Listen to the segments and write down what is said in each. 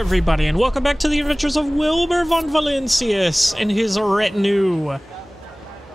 everybody, and welcome back to the adventures of Wilbur von Valancius and his retinue.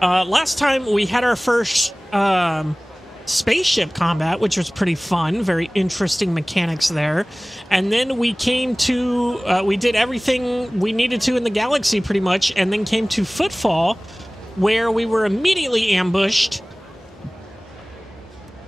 Uh, last time we had our first um, spaceship combat, which was pretty fun, very interesting mechanics there. And then we came to, uh, we did everything we needed to in the galaxy pretty much, and then came to Footfall, where we were immediately ambushed.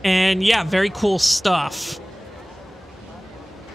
And yeah, very cool stuff.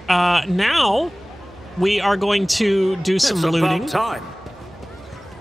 Uh, now we are going to do some it's looting. Time.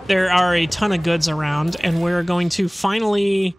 There are a ton of goods around, and we're going to finally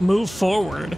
move forward.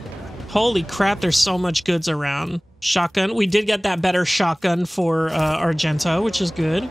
Holy crap, there's so much goods around. Shotgun. We did get that better shotgun for uh, Argenta, which is good.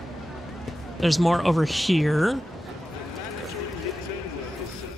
There's more over here.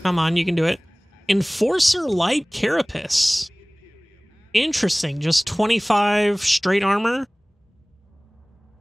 Come on, you can do it. Enforcer Light Carapace. Interesting. Just 25 straight armor.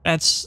That's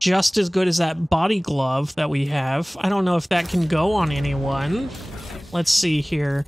just as good as that body glove that we have. I don't know if that can go on anyone. Let's see here.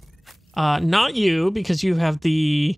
Uh, not you, because you have the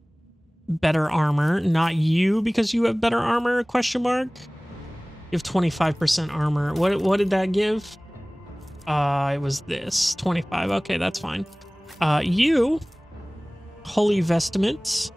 better armor. Not you, because you have better armor, question mark. You have 25% armor. What, what did that give? Uh, it was this. 25. Okay, that's fine. Uh, you, Holy Vestments.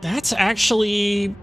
That's actually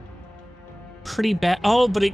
pretty bad. Oh, but it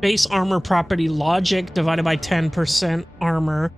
base armor property logic divided by 10% armor.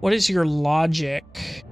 What is your logic?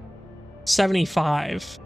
75.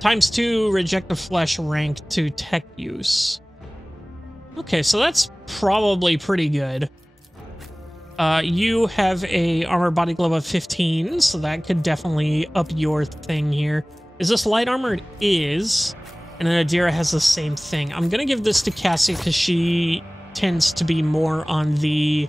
Times 2 reject the flesh ranked to tech use. Okay, so that's probably pretty good. Uh, you have a armor body glove of 15, so that could definitely up your thing here. Is this light armor? It is. And then Idira has the same thing. I'm going to give this to Cassie because she tends to be more on the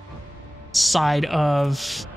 side of...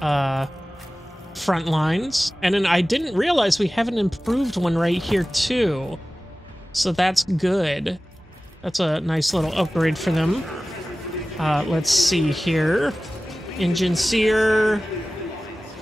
Uh, front lines. And then I didn't realize we have an improved one right here too. So that's good. That's a nice little upgrade for them. Uh, let's see here. Engine Seer...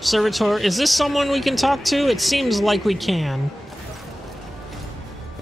Servitor, is this someone we can talk to? It seems like we can.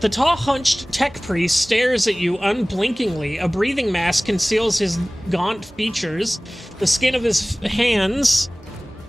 The tall, hunched tech priest stares at you unblinkingly. A breathing mask conceals his gaunt features. The skin of his hands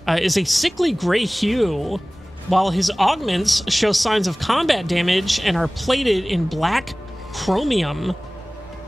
uh, is a sickly gray hue, while his augments show signs of combat damage and are plated in black chromium,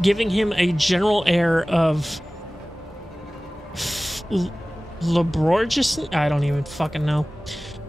giving him a general air of laborious. I don't even fucking know.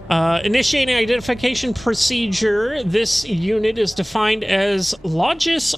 Uh, initiating identification procedure. This unit is defined as Logis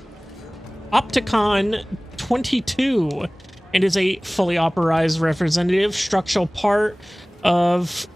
Opticon 22 and is a fully authorized representative structural part of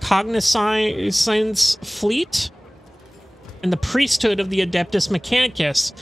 Cognizance Fleet and the priesthood of the Adeptus Mechanicus.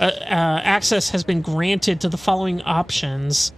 Uh, uh, access has been granted to the following options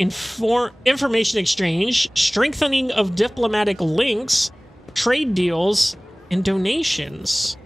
Infor information exchange, strengthening of diplomatic links, trade deals, and donations.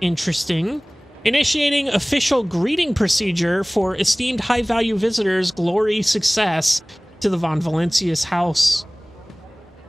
Interesting. Initiating official greeting procedure for esteemed high-value visitors, glory, success to the Von Valancius house.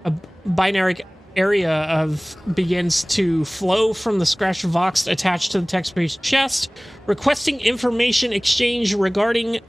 A binary area of begins to flow from the scratch vox attached to the tech priest chest, requesting information exchange regarding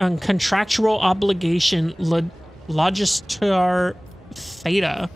on contractual obligation log Logistar Theta.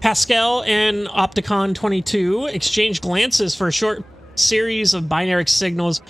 Pascal and Opticon 22 exchange glances for a short series of binary signals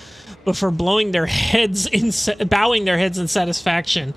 before blowing their heads in bowing their heads in satisfaction.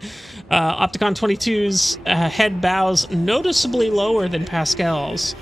Uh, Opticon 22's uh, head bows noticeably lower than Pascal's.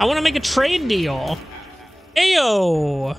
I want to make a trade deal. Ayo!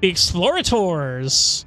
The Explorators.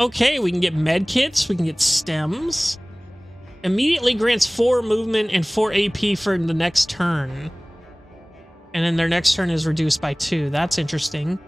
Okay, we can get med kits, we can get stems. Immediately grants 4 movement and 4 AP for the next turn. And then their next turn is reduced by 2. That's interesting.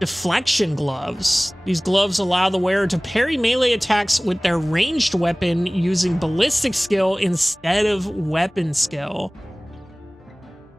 Deflection gloves. These gloves allow the wearer to parry melee attacks with their ranged weapon using ballistic skill instead of weapon skill.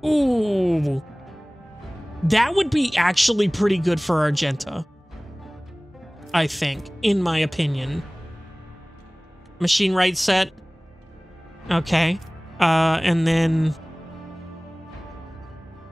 Ooh. That would be actually pretty good for Argenta. I think, in my opinion. Machine right set. Okay. Uh, and then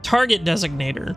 target designator.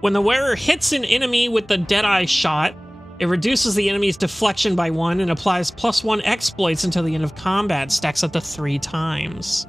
When the wearer hits an enemy with the Deadeye shot, it reduces the enemy's deflection by one and applies plus one exploits until the end of combat, stacks up to three times.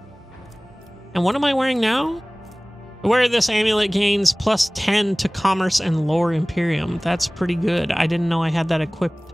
And what am I wearing now? Wear this amulet gains plus 10 to commerce and lore imperium. That's pretty good. I didn't know I had that equipped.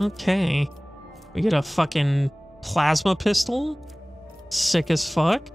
Okay. We get a fucking plasma pistol. Sick as fuck.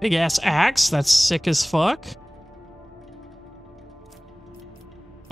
Big ass axe. That's sick as fuck.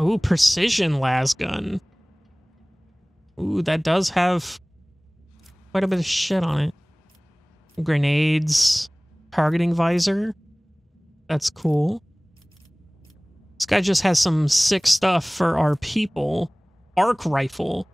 Ooh, precision las gun. Ooh, that does have quite a bit of shit on it. Grenades, targeting visor. That's cool. This guy just has some sick stuff for our people. Arc rifle.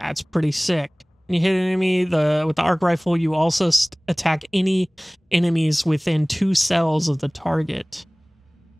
That's pretty sick. When you hit an enemy the with the arc rifle, you also attack any enemies within two cells of the target.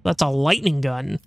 That's a lightning gun.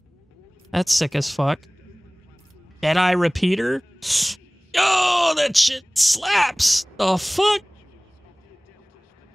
That's sick as fuck. Deadeye repeater. Yo, that shit slaps. The fuck?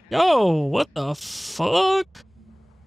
Yo, what the fuck?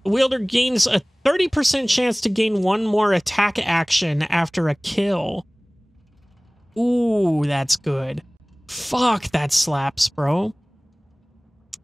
Wielder gains a 30% chance to gain one more attack action after a kill. Ooh, that's good. Fuck, that slaps, bro.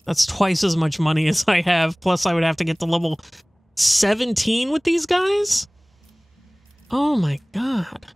That's twice as much money as I have, plus I would have to get to level 17 with these guys? Oh my god.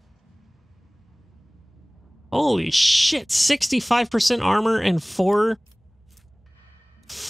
Holy shit, 65% armor and 4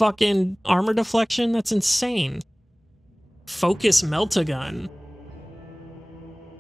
fucking armor deflection? That's insane. Focus Meltagun.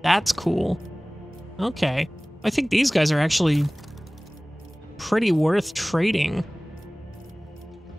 That's cool. Okay. I think these guys are actually pretty worth trading.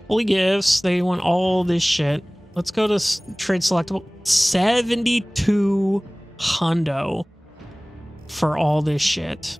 Holy gifts, they want all this shit. Let's go to trade selectable. 72 hundo for all this shit.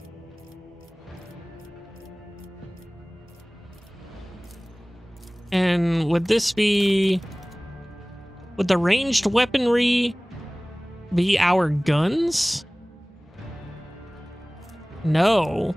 And would this be... Would the ranged weaponry be our guns? No.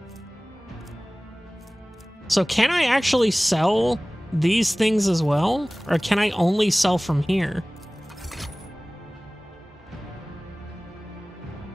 So can I actually sell these things as well? Or can I only sell from here?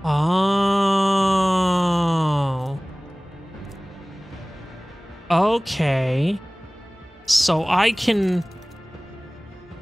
Oh. Okay. So I can...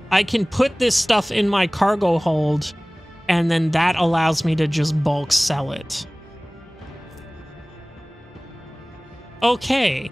I can put this stuff in my cargo hold, and then that allows me to just bulk sell it. Okay.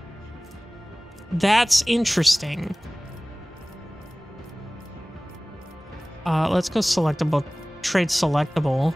That's interesting. Uh, let's go selectable. Trade selectable.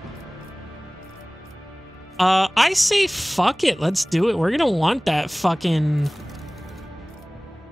Uh, I say fuck it. Let's do it. We're gonna want that fucking...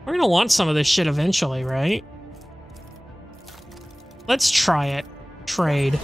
We're gonna want some of this shit eventually, right? Let's try it. Trade.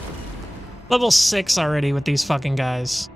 Level 6 already with these fucking guys.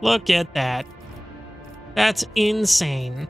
Look at that. That's insane.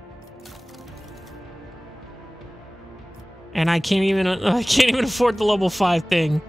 And I can't even I can't even afford the level 5 thing.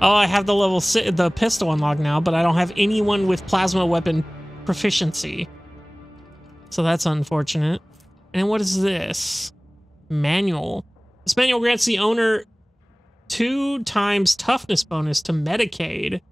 Oh, I have the level six, the pistol unlocked now, but I don't have anyone with plasma weapon proficiency. So that's unfortunate. And what is this? Manual. This manual grants the owner two times toughness bonus to Medicae. It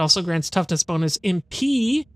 also grants toughness bonus MP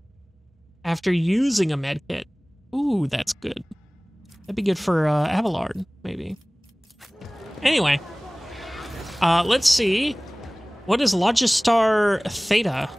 after using a medkit. Ooh, that's good. That'd be good for uh, Abelard, maybe. Anyway, uh, let's see. What is Logistar Theta?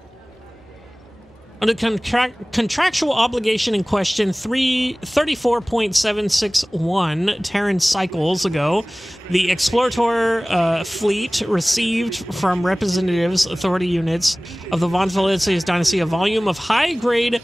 Under contract, contractual obligation in question 334.761 Terran cycles ago, the Explorator uh, fleet received from representatives, authority units of the Von Valancius dynasty a volume of high grade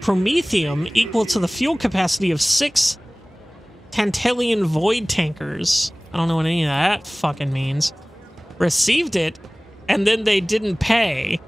promethium equal to the fuel capacity of six Tantalian void tankers. I don't know what any of that fucking means. Received it, and then they didn't pay.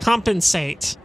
Compensate.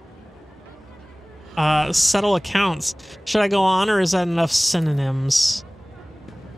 Uh, settle accounts. Should I go on, or is that enough synonyms?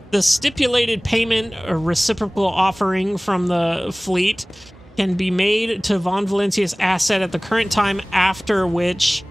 The stipulated payment or reciprocal offering from the fleet can be made to Von Valancius asset at the current time after which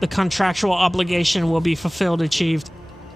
the contractual obligation will be fulfilled achieved.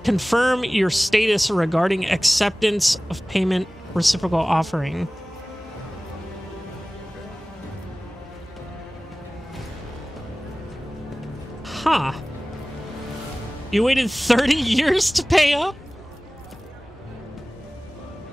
Confirm your status regarding acceptance of payment reciprocal offering. Huh. You waited 30 years to pay up?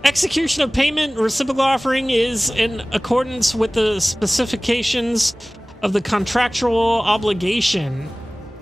Execution of payment reciprocal offering is in accordance with the specifications of the contractual obligation.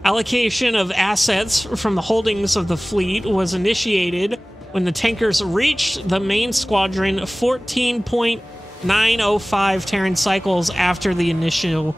Allocation of assets from the holdings of the fleet was initiated when the tankers reached the main squadron 14.905 Terran cycles after the initial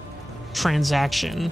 transaction.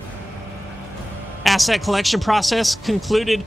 Asset collection process concluded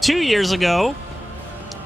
two years ago.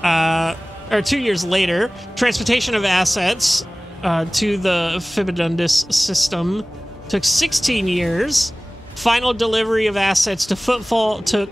Uh, or two years later, transportation of assets uh, to the Fibidundus system took 16 years. Final delivery of assets to Footfall took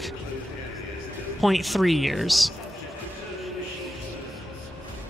0.3 years.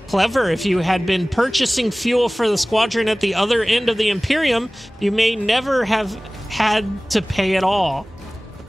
Clever. If you had been purchasing fuel for the squadron at the other end of the Imperium, you may never have had to pay at all.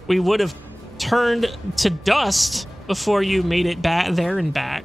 We would have turned to dust before you made it back there and back.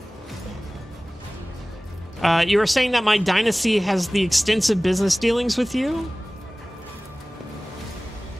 Uh, you were saying that my dynasty has the extensive business dealings with you?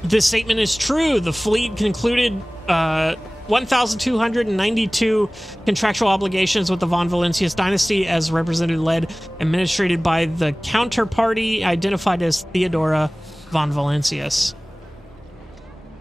This statement is true. The fleet concluded uh, 1,292 contractual obligations with the Von Valancius dynasty as represented, led, administrated by the counterparty identified as Theodora von Valancius.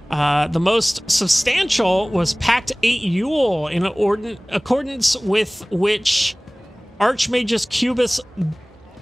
Uh, the most substantial was Pact 8 Yule, in accordance with which Archmagus Cubus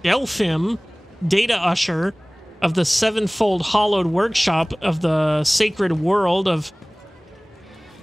Delphim, Data Usher of the Sevenfold Hollowed Workshop of the Sacred World of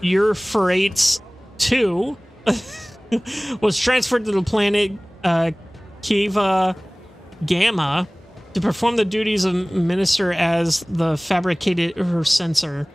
Euphrates 2, was transferred to the planet uh, Kiava Gamma to perform the duties of minister as the fabricated her censor.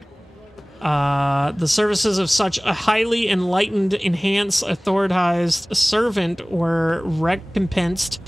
Uh, the services of such a highly enlightened, enhanced, authorized servant were recompensed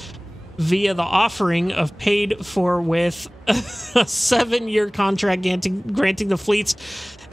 via the offering of paid for with a seven-year contract granting, granting the fleet's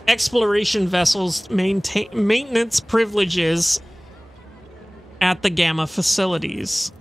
exploration vessels maintain, maintenance privileges at the Gamma facilities.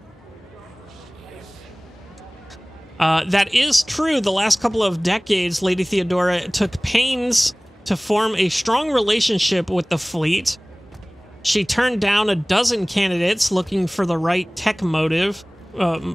Uh, that is true. The last couple of decades, Lady Theodora took pains to form a strong relationship with the fleet. She turned down a dozen candidates looking for the right tech motive, uh,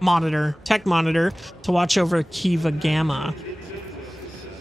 monitor, tech monitor to watch over Kiava Gamma.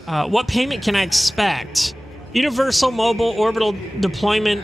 Uh, what payment can I expect? Universal Mobile Orbital Deployment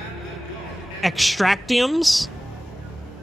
Extractiums,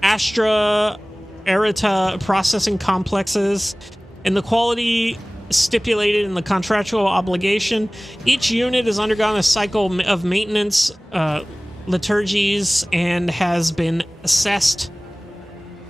Astra Erita processing complexes, and the quality stipulated in the contractual obligation. Each unit has undergone a cycle of maintenance uh, liturgies and has been assessed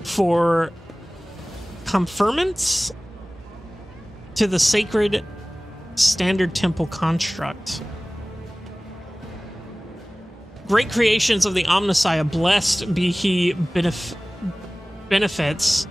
for conferments to the sacred standard temple construct. Great creations of the Omnissiah, blessed be he benef benefits.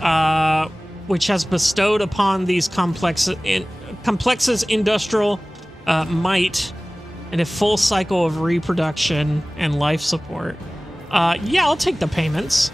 Uh, which has bestowed upon these complex in, complexes industrial uh, might and a full cycle of reproduction and life support. Uh, yeah, I'll take the payments.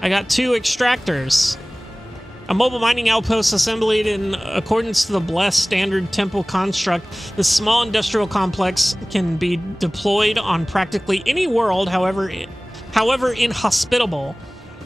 I got two extractors. A mobile mining outpost assembled in accordance to the Blessed Standard Temple construct. this small industrial complex can be deployed on practically any world, however, however inhospitable.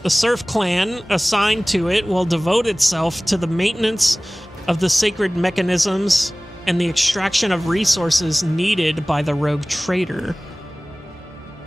The Serf clan assigned to it will devote itself to the maintenance of the sacred mechanisms and the extraction of resources needed by the rogue trader.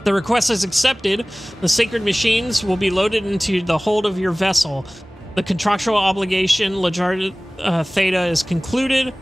The request is accepted. The sacred machines will be loaded into the hold of your vessel. The contractual obligation, Legarda uh, Theta, is concluded.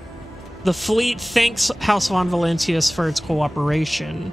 The fleet thanks House von Valancius for its cooperation.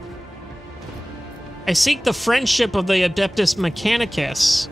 I seek the friendship of the Adeptus Mechanicus.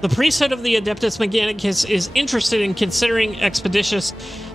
The priesthood of the Adeptus Mechanicus is interested in considering expeditious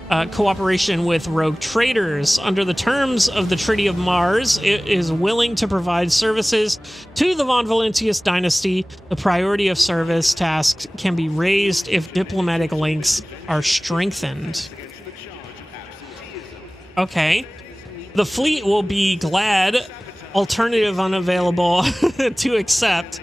uh, cooperation with rogue traders. Under the terms of the Treaty of Mars, it is willing to provide services to the Von Valancius dynasty. The priority of service tasks can be raised if diplomatic links are strengthened. Okay. The fleet will be glad. Alternative unavailable to accept.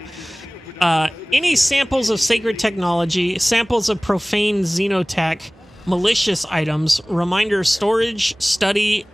Uh, any samples of sacred technology, samples of profane xenotech, malicious items, reminder storage, study,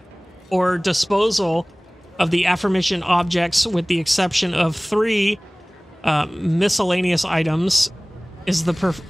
or disposal of the aforementioned objects, with the exception of three uh, miscellaneous items, is the pref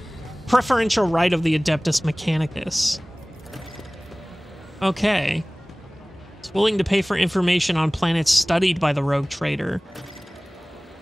preferential right of the Adeptus Mechanicus. Okay. Willing to pay for information on planets studied by the rogue trader.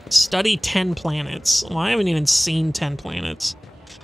Study 10 planets. Well, I haven't even seen 10 planets.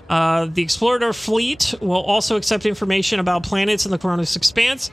Uh, the Explorator fleet will also accept information about planets in the Koronus Expanse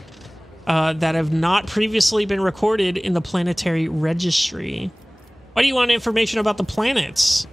uh, that have not previously been recorded in the planetary registry. Why do you want information about the planets?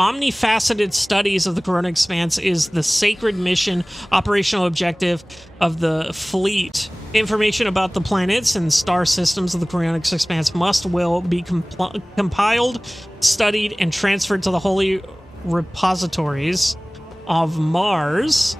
Omnifaceted studies of the Koronus Expanse is the sacred mission operational objective of the fleet. Information about the planets and star systems of the Koronus Expanse must will be compiled, studied, and transferred to the holy repositories of Mars.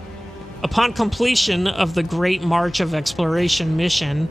Upon completion of the Great March of Exploration mission,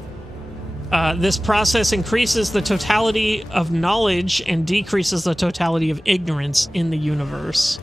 uh, this process increases the totality of knowledge and decreases the totality of ignorance in the universe.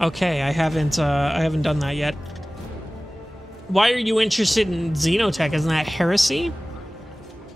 Okay, I haven't uh, I haven't done that yet. Why are you interested in xenotech? Isn't that heresy?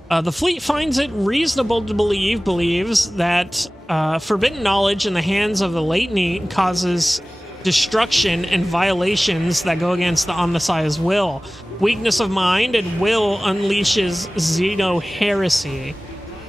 Uh, the fleet finds it reasonable to believe, believes that uh, forbidden knowledge in the hands of the Lateney causes destruction and violations that go against the Omnissiah's will. Weakness of mind and will unleashes Xeno heresy,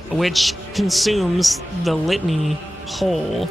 which consumes the litany whole.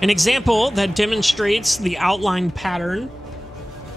An example that demonstrates the outlined pattern.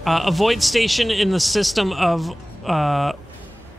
Uh, a void station in the system of uh,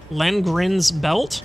Lengrin's belt.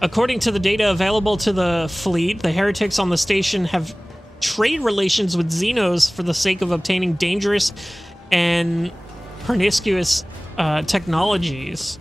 According to the data available to the fleet, the heretics on the station have trade relations with Xenos for the sake of obtaining dangerous and promiscuous uh, technologies.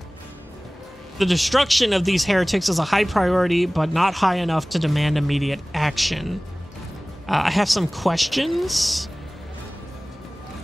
The destruction of these heretics is a high priority, but not high enough to demand immediate action. Uh, I have some questions.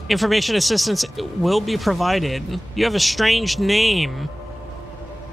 Information assistance will be provided. You have a strange name.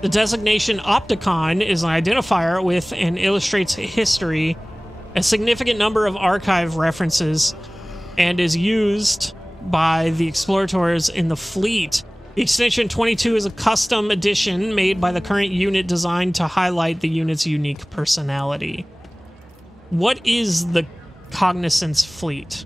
The designation Opticon is an identifier with and illustrates history, a significant number of archive references, and is used by the explorators in the fleet. The extension 22 is a custom edition made by the current unit designed to highlight the unit's unique personality. What is the Cognizance fleet?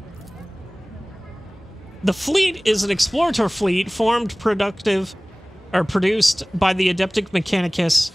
The fleet is an explorator fleet formed productive are produced by the Adeptus Mechanicus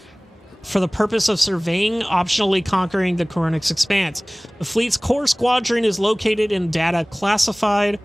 for the purpose of surveying, optionally conquering the Koronus Expanse. The fleet's core squadron is located in data classified,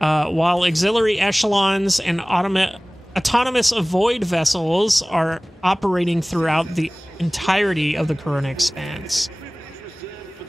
uh, while auxiliary echelons and autonomous avoid vessels are operating throughout the entirety of the Koronus Expanse.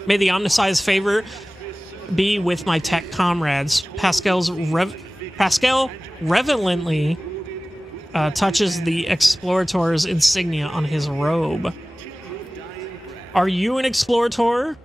May the Omnissiah's favor be with my tech comrades. Pascal's Rev Pascal reverently uh, touches the Explorator's insignia on his robe. Are you an Explorator?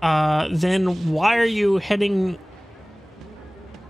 Uh, then why are you heading...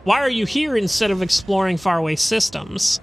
Why are you here instead of exploring faraway systems?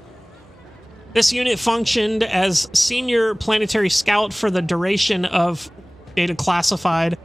This unit functioned as senior planetary scout for the duration of data classified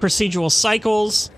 procedural cycles.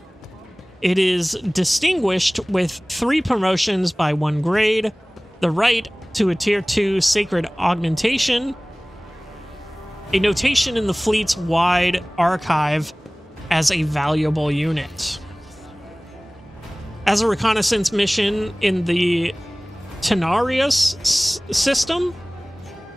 It is distinguished with three promotions by one grade, the right to a tier 2 sacred augmentation, a notation in the fleet's wide archive as a valuable unit. As a reconnaissance mission in the Tenarius system,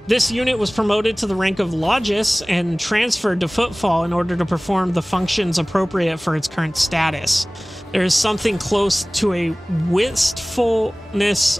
this unit was promoted to the rank of Logis and transferred to Footfall in order to perform the functions appropriate for its current status. There is something close to a wistfulness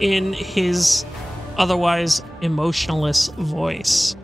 in his otherwise emotionless voice.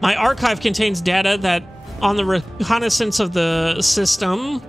My archive contains data that on the reconnaissance of the system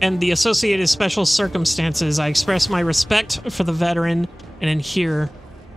and the associated special circumstances, I express my respect for the veteran and adhere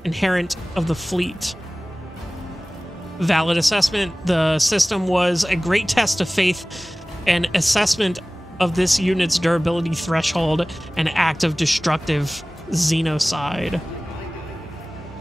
inherent of the fleet. Valid assessment. The system was a great test of faith and assessment of this unit's durability threshold and of destructive xenocide.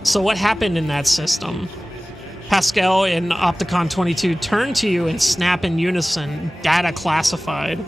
So what happened in that system? Pascal and Opticon 22 turn to you and snap in unison. Data classified.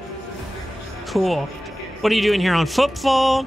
Cool. What are you doing here on Footfall?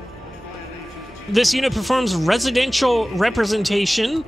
This unit performs residential representation,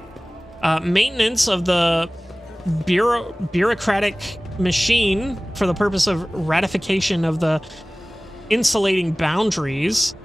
uh, maintenance of the bureau bureaucratic machine for the purpose of ratification of the insulating boundaries,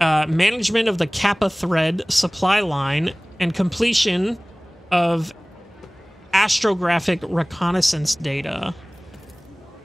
uh, management of the Kappa thread supply line, and completion of astrographic reconnaissance data.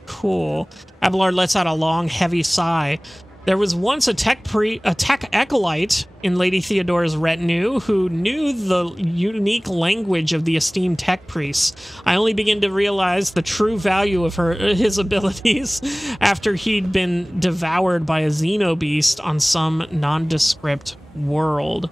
Cool. Abelard lets out a long, heavy sigh. There was once a tech pre a tech acolyte in Lady Theodora's retinue who knew the unique language of the esteemed tech priests. I only begin to realize the true value of her his abilities after he'd been devoured by a xenobeast on some nondescript world.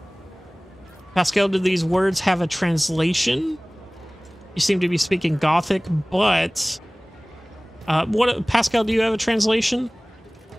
Pascal, do these words have a translation? You seem to be speaking Gothic, but uh, what Pascal? Do you have a translation?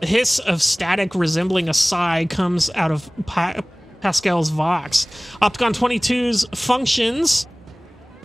The hiss of static resembling a sigh comes out of pa Pascal's Vox. Opticon 22's functions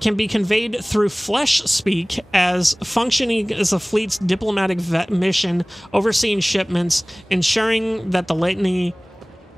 can be conveyed through flesh speak as functioning as a fleet's diplomatic mission, overseeing shipments, ensuring that the litany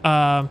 uh,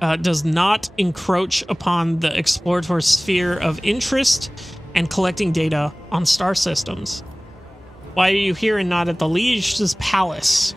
uh, does not encroach upon the explorator's sphere of interest and collecting data on star systems. Why are you here and not at the Liege's palace?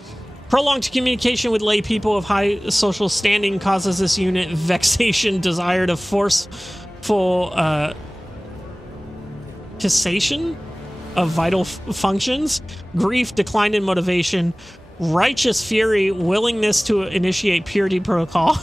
Prolonged communication with lay people of high social standing causes this unit vexation, desire to forceful uh, cessation of vital functions, grief, decline in motivation, righteous fury, willingness to initiate purity protocol,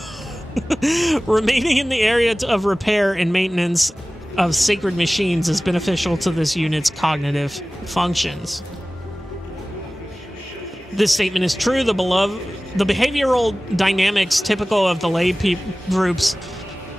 remaining in the area of repair and maintenance of sacred machines is beneficial to this unit's cognitive functions. This statement is true. The beloved, the behavioral dynamics typical of the lay groups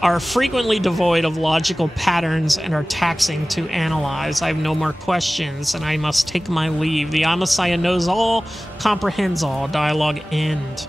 are frequently devoid of logical patterns and are taxing to analyze. I have no more questions, and I must take my leave. The Messiah knows all, comprehends all. Dialogue end.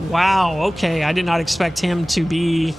Wow, okay, I did not expect him to be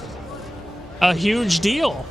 a huge deal.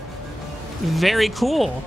Very cool.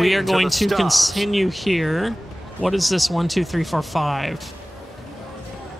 we are going to, to continue here. What is this? One, two, three, four, five.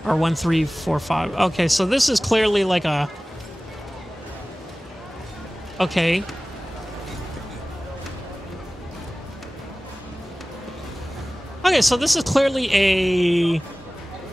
Or one, three, four, five. Okay, so this is clearly like a... Okay. Okay, so this is clearly a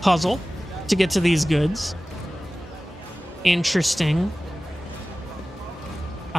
puzzle to get to these goods. Interesting.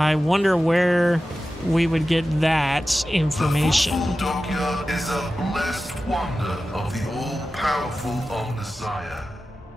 I wonder where we would get that information. The dockyard is a blessed wonder of the all-powerful Omnissiah.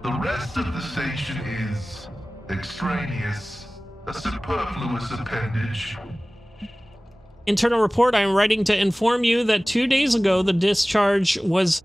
The rest of the station is extraneous, a superfluous appendage. Internal report, I am writing to inform you that two days ago the discharge was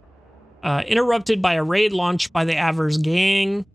uh, interrupted by a raid launched by the Avers gang,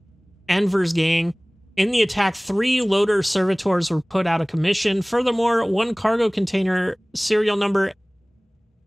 Anvers gang, in the attack, three loader servitors were put out of commission. Furthermore, one cargo container, serial number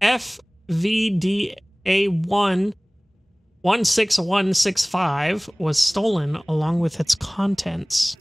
FVDA1 16165, was stolen along with its contents.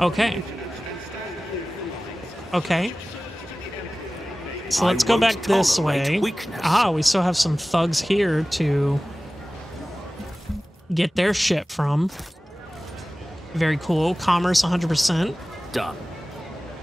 Okay. Okay. So let's go back this way. Weakness. Ah, we still have some thugs here to get their shit from. Very cool. Commerce 100%. Done.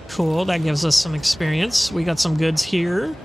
Cool. That gives us some experience. We got some goods here.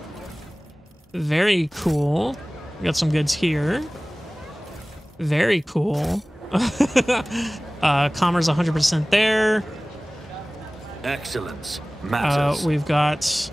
Very cool. We got some goods here. Very cool. uh, commerce 100% there. Excellence matters. Uh, we've got...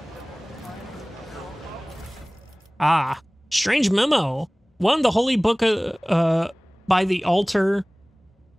Ah, strange memo. One, the Holy Book of, uh, by the altar.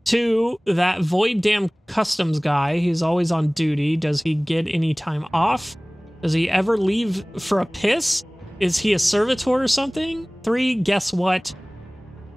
Two, that Void Dam Customs guy, he's always on duty. Does he get any time off? Does he ever leave for a piss? Is he a servitor or something? Three, guess what?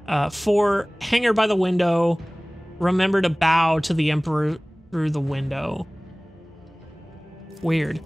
Uh, four, hanger by the window. Remember to bow to the Emperor through the window. Weird.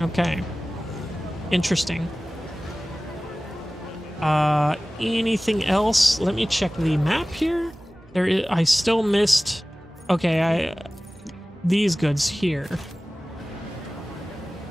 Okay. Interesting. Uh, anything else? Let me check the map here. There is, I still missed. Okay, I these goods here.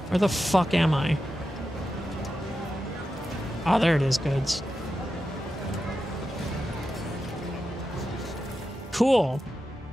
Where the fuck am I? Ah, oh, there it is, goods. Cool.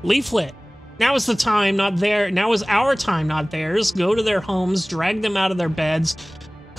Leaflet. Now is the time, not there. Now is our time, not theirs. Go to their homes, drag them out of their beds,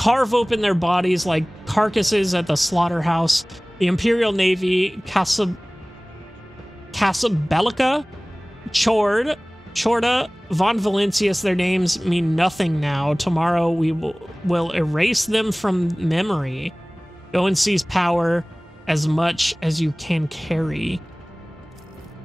carve open their bodies like carcasses at the slaughterhouse. The Imperial Navy, Casa, Casabellica, Chord, Chorda, Von Valancius, their names mean nothing now. Tomorrow we will, will erase them from memory. Go and seize power as much as you can carry.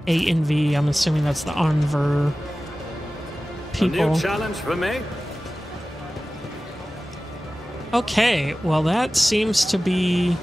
A and V. I'm assuming that's the Anver people. A new challenge for me. Okay, well that seems to be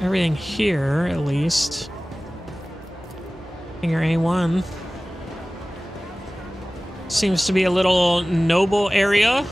everything here, at least. Finger A1. Seems to be a little noble area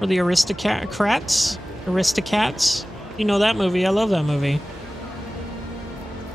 for the aristocrats. Aristocats. You know that movie. I love that movie.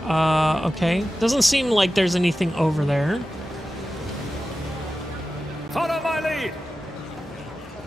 Uh, okay. Doesn't seem like there's anything over there. Follow my lead.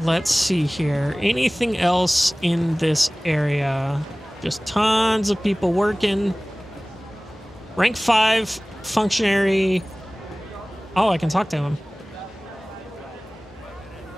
Let's see here. Anything else in this area? Just tons of people working. Rank 5 functionary. Oh, I can talk to him.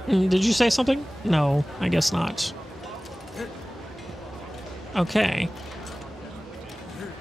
Mm, did you say something? No, I guess not. Okay.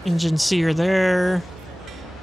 Engine seer there.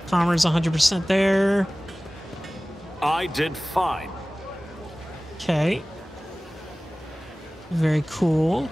Commerce 100% there. I did fine. Okay. Very cool.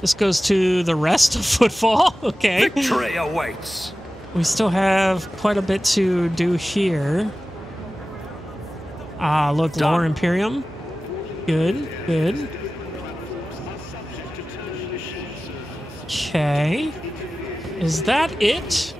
This goes to the rest of Footfall. okay. Victory awaits. We still have quite a bit to do here. Ah, look, Done. Lower Imperium. Good, good. Okay. Is that it?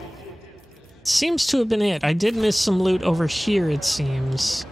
Seems to have been it. I did miss some loot over here, it seems.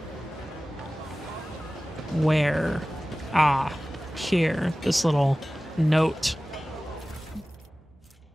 Where? Ah, here. This little note.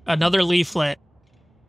Another leaflet.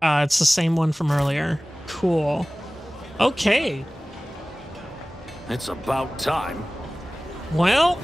Uh, it's the same one from earlier. Cool. Okay. It's about time. Well,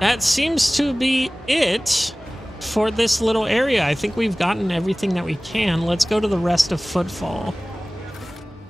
that seems to be it for this little area. I think we've gotten everything that we can. Let's go to the rest of Footfall.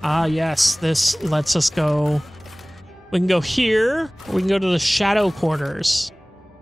Ah, yes, this lets us go. We can go here, we can go to the Shadow Quarters.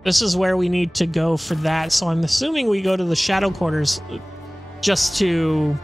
This is where we need to go for that, so I'm assuming we go to the Shadow Quarters just to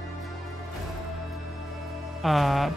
uh,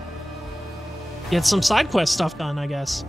get some side quest stuff done, I guess.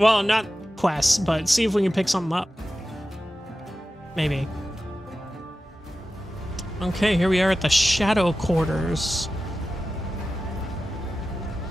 Well, not quests, but see if we can pick something up. Maybe. Okay, here we are at the Shadow Quarters.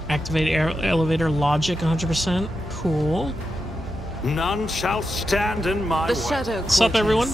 Activate elevator logic 100%. Cool. None shall stand in my the way. Shadow Quarters. What's up, everyone?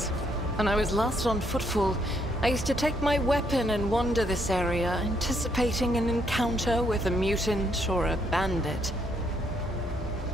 When I was last on Footfall, I used to take my weapon and wander this area, anticipating an encounter with a mutant or a bandit.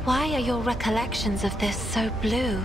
Why are your recollections of this so blue?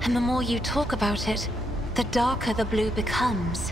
And the more you talk about it, the darker the blue becomes.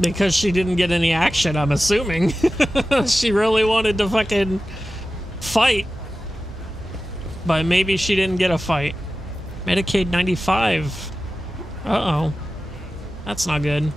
Because she didn't get any action, I'm assuming. she really wanted to fucking fight. But maybe she didn't get a fight. Medicae 95. Uh-oh. That's not good.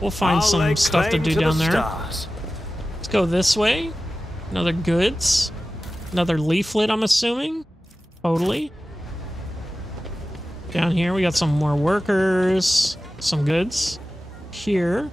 We'll find I'll some stuff to do to down the there. Stars. Let's go this way. Another goods. Another leaflet, I'm assuming. Totally. Down here, we got some more workers. Some goods. Here.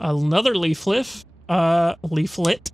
Another leaflet. Uh, leaflet.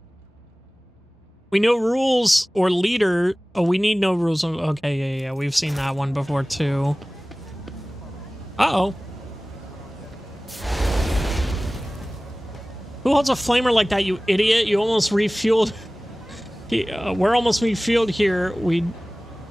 We know rules or leader. Oh, we need no rules. Okay, yeah, yeah. We've seen that one before, too. Uh-oh. Who holds a flamer like that, you idiot? You almost refueled. uh, we're almost refueled here. We,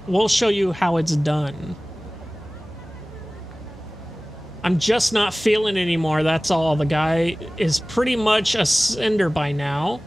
we'll show you how it's done. I'm just not feeling anymore, that's all. The guy is pretty much a cinder by now.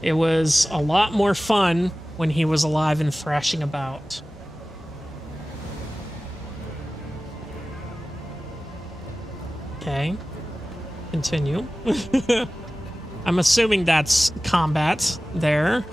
It was a lot more fun when he was alive and thrashing about. Okay. Continue. I'm assuming that's combat there.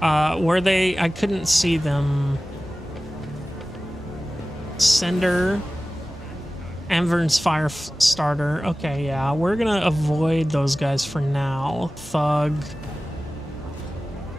Uh, were they? I couldn't see them. Sender. Anvern's fire starter. Okay, yeah. We're gonna avoid those guys for now. Thug.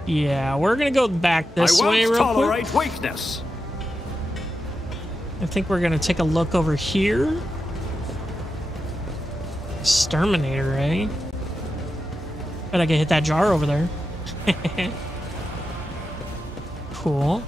Yeah, we're gonna go back this I won't way real tolerate quick. weakness. I think we're gonna take a look over here. Exterminator, eh? Bet I can hit that jar over there. cool.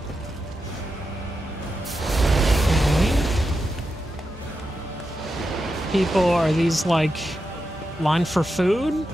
People, are these like line for food?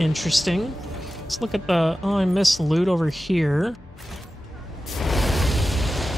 Interesting. Let's look at the. Oh, I missed loot over here.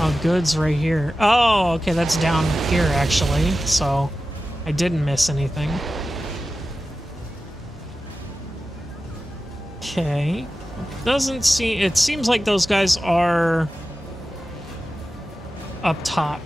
Oh, goods right here. Oh, okay, that's down here actually. So I didn't miss anything. Okay. Doesn't seem. It seems like those guys are up top.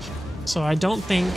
So I don't think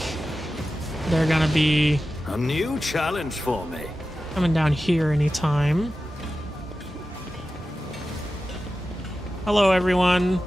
they're gonna be A new challenge for me. coming down here anytime. Hello, everyone.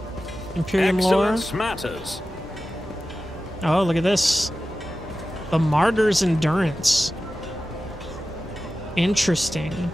Imperium lore. Excellence matters. Oh, look at this. The Martyr's Endurance. Interesting.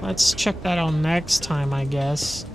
Let's check that out next time, I guess.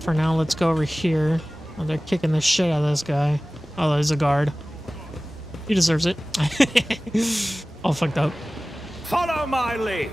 For now, let's go over here. Oh, they're kicking the shit out of this guy. Oh, there's a guard. He deserves it. All fucked up. Follow my lead.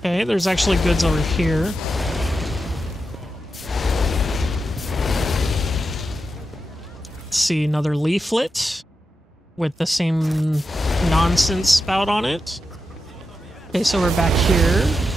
Okay, there's actually goods over here. Let's see, another leaflet with the same nonsense spout on it. Okay, so we're back here.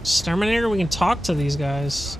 Exterminator, we can talk to these guys.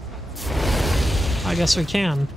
I guess we can.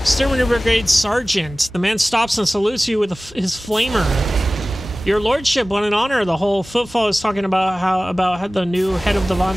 Exterminator Brigade Sergeant. The man stops and salutes you with his flamer. Your lordship, what an honor. The whole footfall is talking about how about the new head of the Von,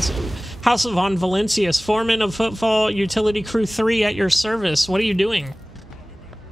House of Von Valancius, foreman of Footfall Utility Crew 3 at your service. What are you doing?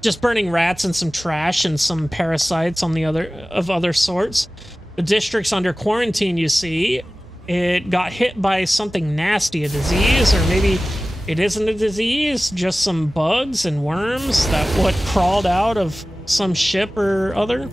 Just burning rats and some trash and some parasites on the other of other sorts. The district's under quarantine, you see. It got hit by something nasty, a disease, or maybe it isn't a disease, just some bugs and worms that what crawled out of some ship or other.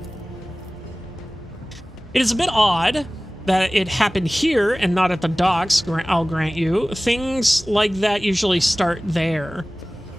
It is a bit odd that it happened here and not at the docks, I'll grant you. Things like that usually start there.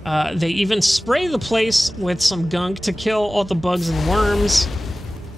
Uh, they even spray the place with some gunk to kill all the bugs and worms,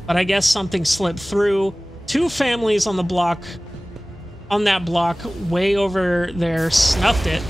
but I guess something slipped through. Two families on the block, on that block, way over there, snuffed it,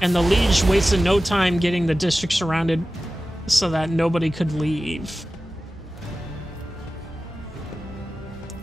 and the Liege wasted no time getting the district surrounded so that nobody could leave.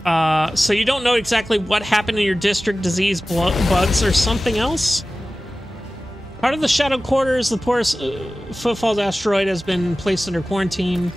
Uh, so you don't know exactly what happened in your district, disease, bugs, or something else? Part of the Shadow Quarters, the poorest uh, Footfalls asteroid has been placed under quarantine.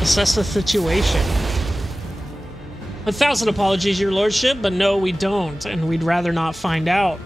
Assess the situation. A thousand apologies, your lordship, but no, we don't, and we'd rather not find out.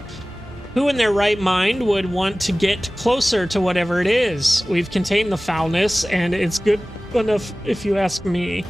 Who in their right mind would want to get closer to whatever it is? We've contained the foulness, and it's good enough if you ask me.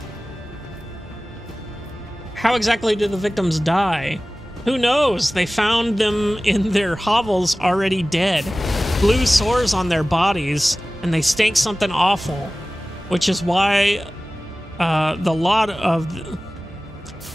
How exactly did the victims die? Who knows? They found them in their hovels already dead. Blue sores on their bodies, and they stank something awful. Which is why uh, the lot of...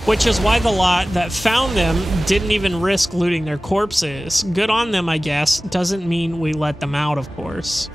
Which is why the lot that found them didn't even risk looting their corpses. Good on them, I guess. Doesn't mean we let them out, of course.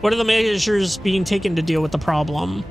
What are the measures being taken to deal with the problem?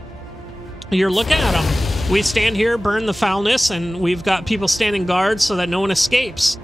You're looking at them. We stand here, burn the foulness, and we've got people standing guard so that no one escapes.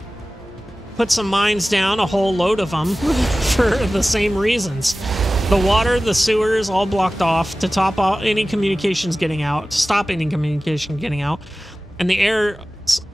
Put some mines down, a whole load of them, for the same reasons. The water, the sewers, all blocked off to top all, any communications getting out, to stop any communication getting out. And the air's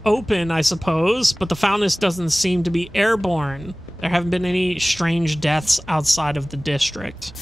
open, I suppose, but the foulness doesn't seem to be airborne. There haven't been any strange deaths outside of the district.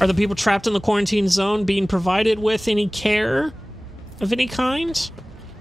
Are the people trapped in the quarantine zone being provided with any care of any kind?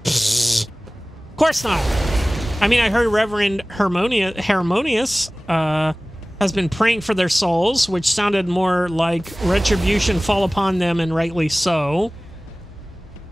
of course not. I mean, I heard Reverend Harmonia, Harmonious uh, has been praying for their souls, which sounded more like retribution fall upon them, and rightly so.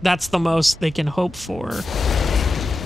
That's the most they can hope for.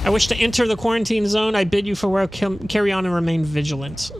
I wish to enter the quarantine zone. I bid you farewell. Carry on and remain vigilant.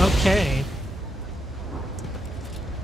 Okay.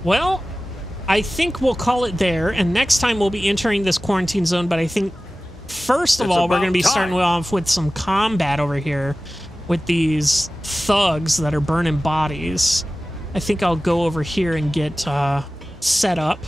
Well, I think we'll call it there, and next time we'll be entering this quarantine zone, but I think first of It's all, we're going to be starting off with some combat over here with these thugs that are burning bodies. I think I'll go over here and get uh, set up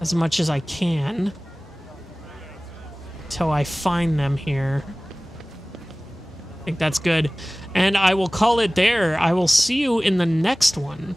as much as I can till I find them here. I think that's good. And I will call it there. I will see you in the next one.